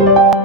you